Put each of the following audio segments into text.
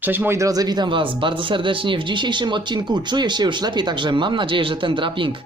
Cześć moi drodzy, witam was bardzo serdecznie. W dzisiejszym odcinku czuję się już lepiej, także mam nadzieję, że ten draping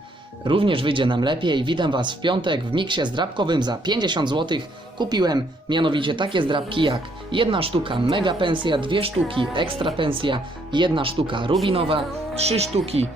również wyjdzie nam lepiej. Witam was w piątek w miksie zdrapkowym za 50 zł. Kupiłem mianowicie takie zdrapki jak jedna sztuka mega pensja, dwie sztuki ekstra pensja, jedna sztuka rubinowa, trzy sztuki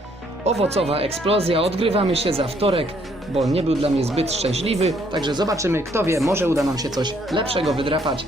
owocowa eksplozja. Odgrywamy się za wtorek, bo nie był dla mnie zbyt szczęśliwy, także zobaczymy kto wie, może uda nam się coś lepszego wydrapać.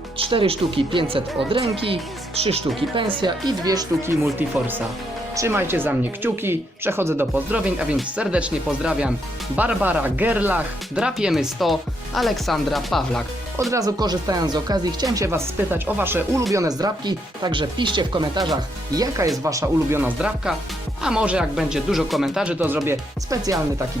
4 sztuki 500 od ręki, 3 sztuki pensja i 2 sztuki multiforsa. Trzymajcie za mnie kciuki, przechodzę do pozdrowień, a więc serdecznie pozdrawiam Barbara Gerlach, Drapiemy 100, Aleksandra Pawlak. Od razu korzystając z okazji chciałem się Was spytać o Wasze ulubione zdrapki, także piszcie w komentarzach jaka jest Wasza ulubiona zdrapka, a może jak będzie dużo komentarzy to zrobię specjalny taki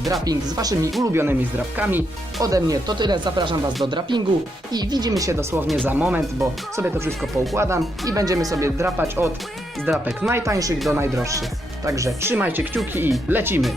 draping z Waszymi ulubionymi zdrapkami. Ode mnie to tyle, zapraszam Was do drapingu i widzimy się dosłownie za moment, bo sobie to wszystko poukładam i będziemy sobie drapać od zdrapek najtańszych do najdroższych. Także trzymajcie kciuki i lecimy!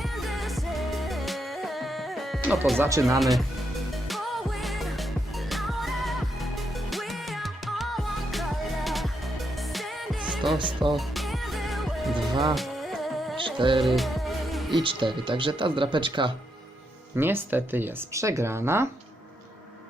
No to zaczynamy. Sto, sto, dwa, cztery i cztery. Także ta zdrapeczka niestety jest przegrana.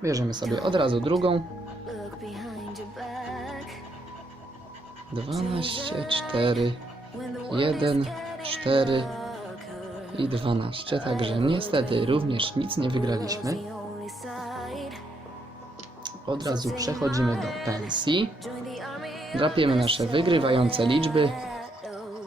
Bierzemy sobie od razu drugą. Look behind your back. 12, 4, 1, 4 i 12. Także niestety również nic nie wygraliśmy. Od razu przechodzimy do pensji. Drapiemy nasze wygrywające liczby,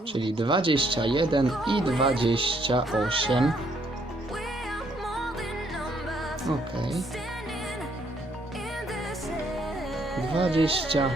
czyli 21 i 28. We are more than numbers. Ok. Standing in the sand. 20,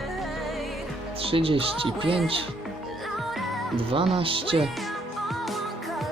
35, 12,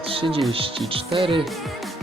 34,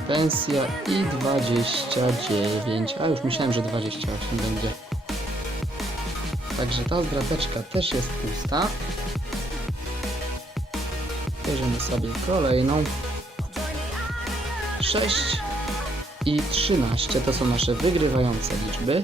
pensja i 29. A już myślałem, że 28 będzie. Także ta zdrapeczka też jest pusta. Bierzemy sobie kolejną. 6 i 13 to są nasze wygrywające liczby.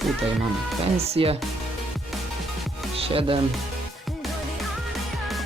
Tutaj mamy pensję. 7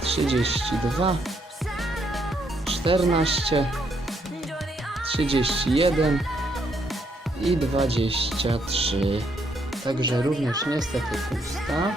32 14 31 i 23. Także również niestety pusta.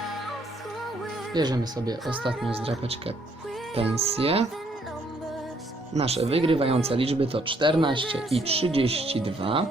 Bierzemy sobie ostatnią zdrapeczkę pensję. Nasze wygrywające liczby to 14 i 32.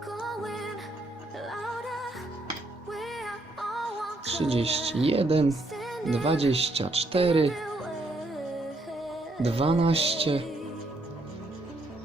Going louder. We are all one 31, 24, 12,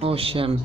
8,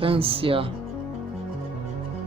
pensja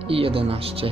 i 11.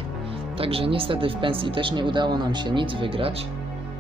Także niestety w pensji też nie udało nam się nic wygrać.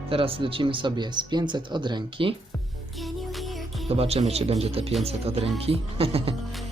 Teraz lecimy sobie z 500 od ręki. Zobaczymy, czy będzie te 500 od ręki.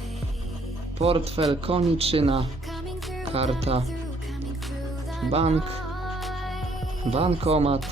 Portfel, koniczyna, karta, bank, bankomat,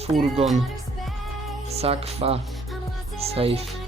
furgon, sakwa, safe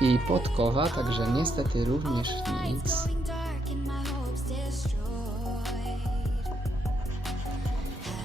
i podkowa, także niestety również nic.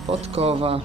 Podkowa,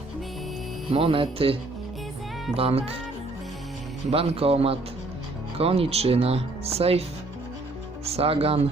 monety, bank, bankomat, koniczyna, safe, sagan,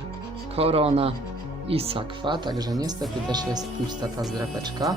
korona i sakwa, także niestety też jest pusta ta zdrapeczka.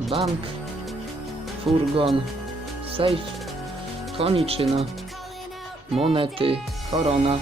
Bank, furgon, safe, koniczyna, monety, korona,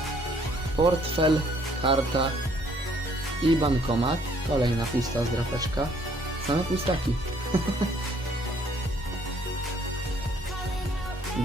portfel, karta i bankomat. Kolejna pusta zdrapeczka. Same pustaki.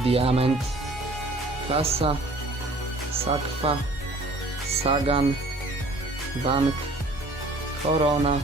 Diament, kasa, sakwa, sagan, bank, korona,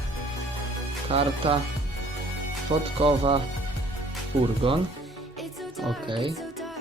karta, podkowa, furgon. Ok,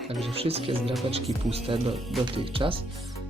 także wszystkie zdrapeczki puste do, dotychczas.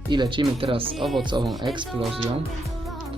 I lecimy teraz z owocową eksplozją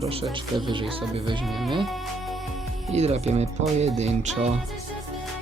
troszeczkę wyżej sobie weźmiemy i drapiemy pojedynczo,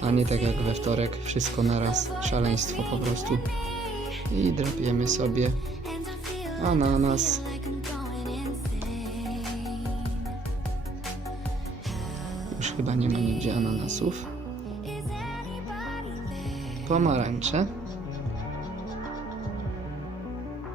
a nie tak jak we wtorek, wszystko naraz, szaleństwo po prostu. I drapiemy sobie ananas. Już chyba nie ma nigdzie ananasów. Pomarańcze.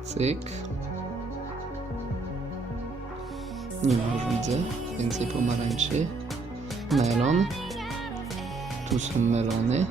Cyk. Nie ma już widzę. Więcej pomarańczy. Melon. Tu są melony.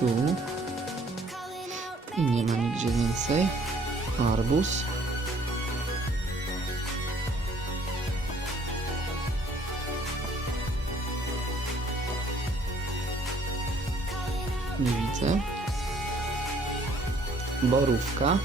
Tu. I nie ma nigdzie więcej. Arbuz. Nie widzę. Borówka.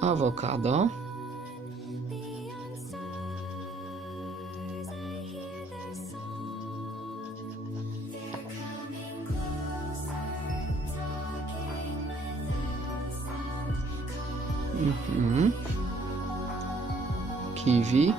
Sound. Mhm. Kiwi.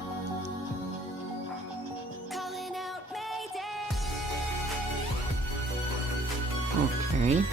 Calling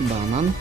Banan.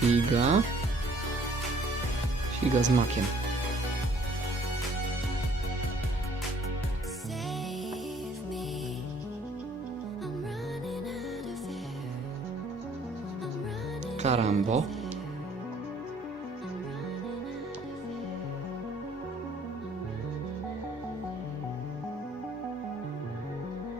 Figa. Figa z makiem. Save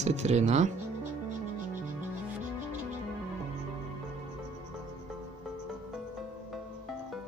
Cytryna.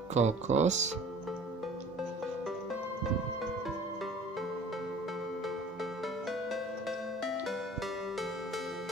Kokos.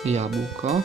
Jabłko.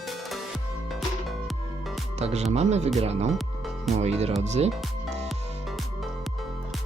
Także mamy wygraną, moi drodzy.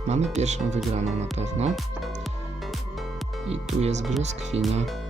Mamy pierwszą wygraną na pewno. I tu jest brzoskwinia.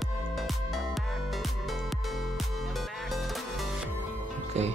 Okej.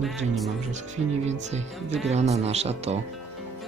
Nigdzie nie ma brzoskwini więcej. Wygrana nasza to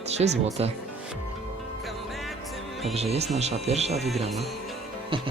3 złote. Także jest nasza pierwsza wygrana.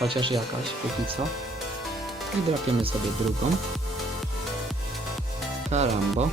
Chociaż jakaś, póki co. I drapiemy sobie drugą. Karambo.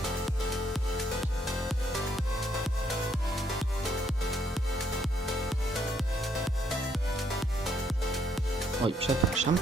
Oj, przepraszam.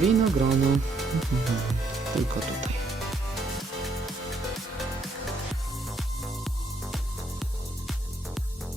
Winogrono. Tylko tutaj.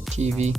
Kiwi.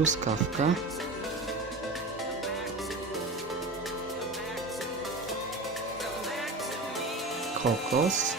Truskawka. Kokos.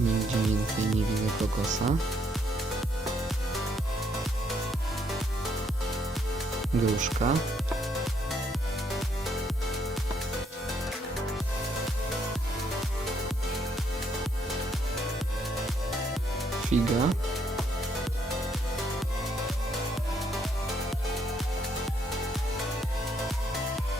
Nigdzie więcej nie widzę kokosa. Gruszka. Figa.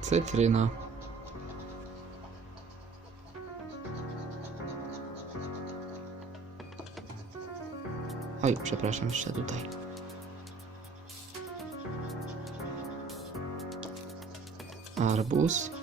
Cytryna. Oj, przepraszam, jeszcze tutaj. Arbuz.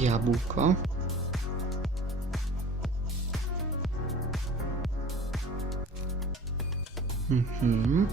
Jabłko. Mhm.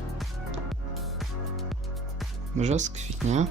Brzoskwinia.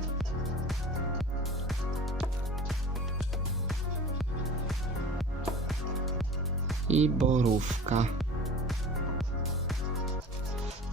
I borówka.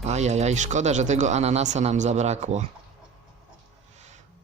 Ajajaj, szkoda, że tego ananasa nam zabrakło.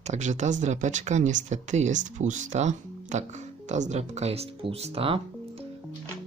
Także ta zdrapeczka niestety jest pusta. Tak, ta zdrapka jest pusta.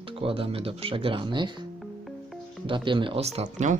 Odkładamy do przegranych. Drapiemy ostatnią.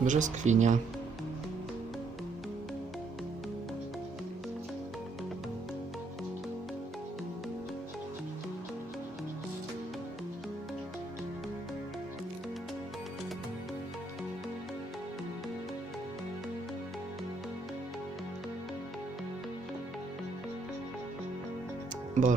Brzoskwinia.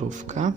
Borówka.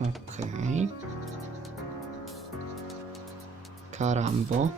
Okej. Karambo.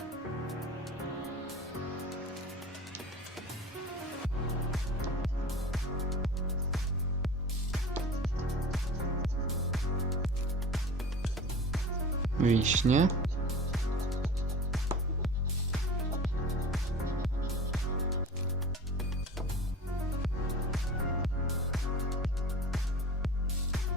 Wiśnie.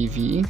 Kiwi.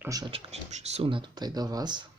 Troszeczkę się przysunę tutaj do Was.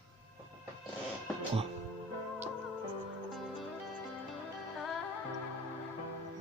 O.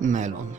Melon.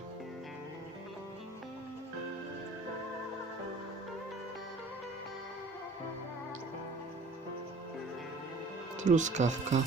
Truskawka.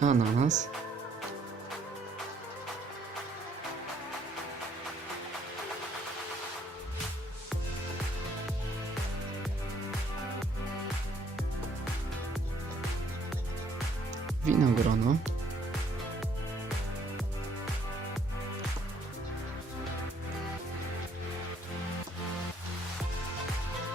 Ananas.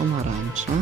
Pomarańcza.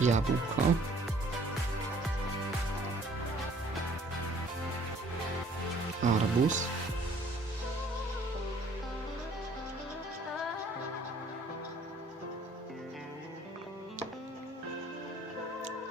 Jabłko. Arbuz.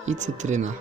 I cytryna.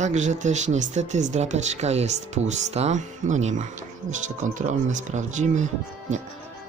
Także też niestety zdrapeczka jest pusta. No nie ma. Jeszcze kontrolne sprawdzimy. Nie,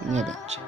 nie będzie.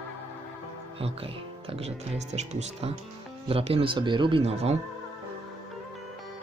Ok, także ta jest też pusta. Drapiemy sobie rubinową.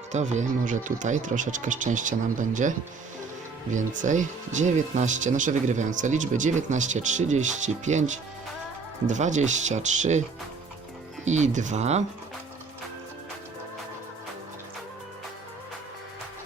Kto wie, może tutaj troszeczkę szczęścia nam będzie. Więcej. 19, nasze wygrywające liczby 19, 35, 23 i 2.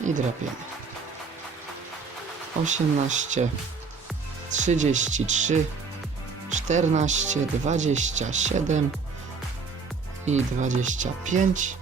I drapiemy. 18, 33, 14, 27 i 25,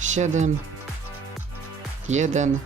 7, 1,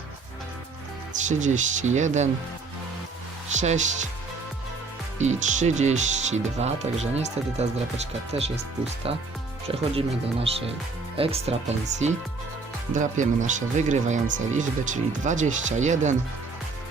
31, 6 i 32, także niestety ta zdrapeczka też jest pusta. Przechodzimy do naszej ekstra pensji. Drapiemy nasze wygrywające liczby, czyli 21,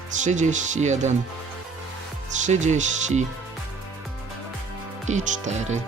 31, 30 i 4.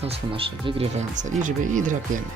To są nasze wygrywające liczby i drapiemy.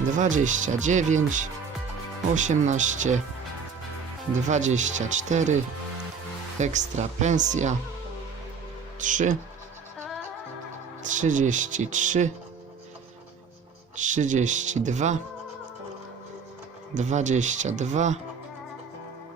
29, 18, 24, ekstra pensja, 3, 33, 32, 22,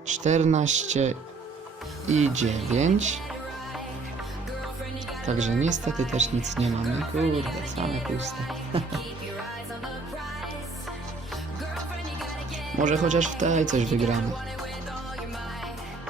14 i 9. Także niestety też nic nie mamy. Kurde, same puste. Może chociaż w tej coś wygramy.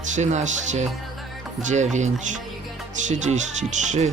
13, 9, 33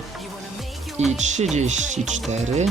i 34.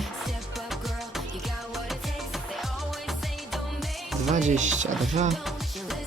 22,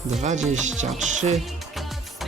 23,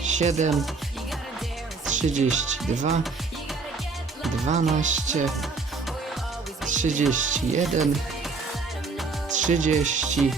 7, 32, 12, 31, 30,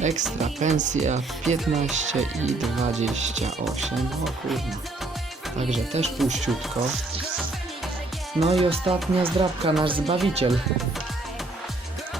ekstra pensja 15 i 28. O kurde. Także też puściutko. No i ostatnia zdrabka, nasz zbawiciel.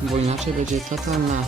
Bo inaczej będzie totalna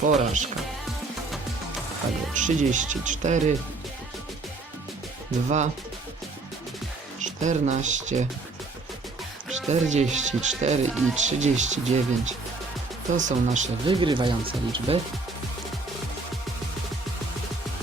porażka. Także 34, 2, 14, 44 i 39. To są nasze wygrywające liczby.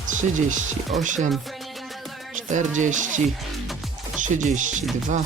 38, 40, 32,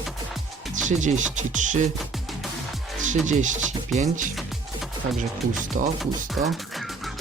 33, 35. Także pusto, pusto.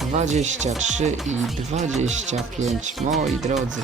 23 i 25. Moi drodzy,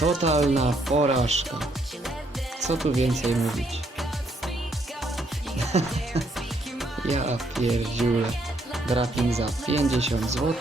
totalna porażka. Co tu więcej mówić? ja pierdziule. Draping za 50 zł,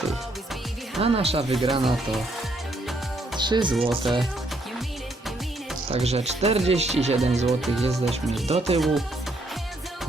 a nasza wygrana to 3 zł. Także 47 zł jesteśmy do tyłu.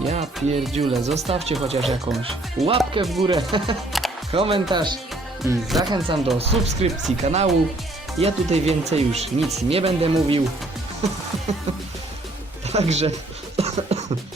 Ja pierdziule, zostawcie chociaż jakąś łapkę w górę, komentarz i zachęcam do subskrypcji kanału. Ja tutaj więcej już nic nie będę mówił. Także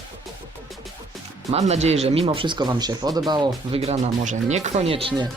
mam nadzieję, że mimo wszystko Wam się podobało. Wygrana może niekoniecznie,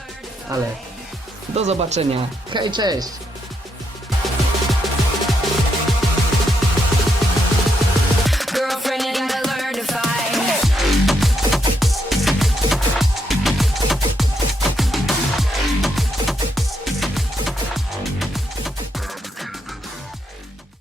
ale do zobaczenia. Hej, cześć!